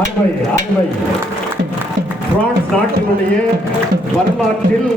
அருமை அருமை பிரான்ஸ் நாட்டினுடைய வரலாற்றில்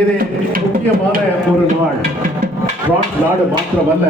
இது முக்கியமான ஒரு நாள். பிரான்ஸ் நாடு மாத்திரமல்ல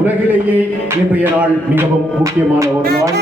உலகிலேயே இன்றைய நாள் மிகவும் முக்கியமான ஒரு நாள்.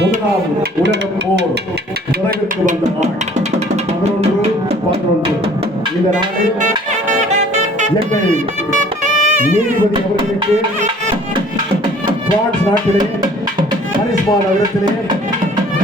முதலாம் உலக போர் நிறைவுக்கு வந்த நாள். பதினொன்று பதினொன்று இந்த நாளில் எங்கள் நீதிபதி அவர்களுக்கு பிரான்ஸ் நாட்டிலே பரிஸ்மா நகரத்திலே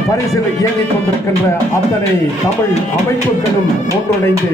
பரிசில் இயங்கிக் கொண்டிருக்கின்ற அத்தனை தமிழ் அமைப்புகளும் ஒன்றிணைந்து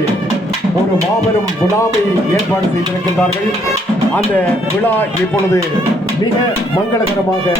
ஒரு மாபெரும் விழாவை ஏற்பாடு செய்திருக்கின்றார்கள். அந்த விழா இப்பொழுது மிக மங்களகரமாக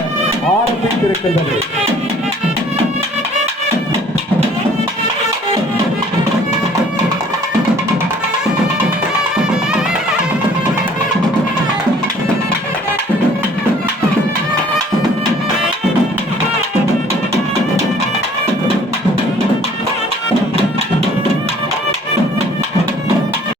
ஆரம்பித்திருக்கின்றது.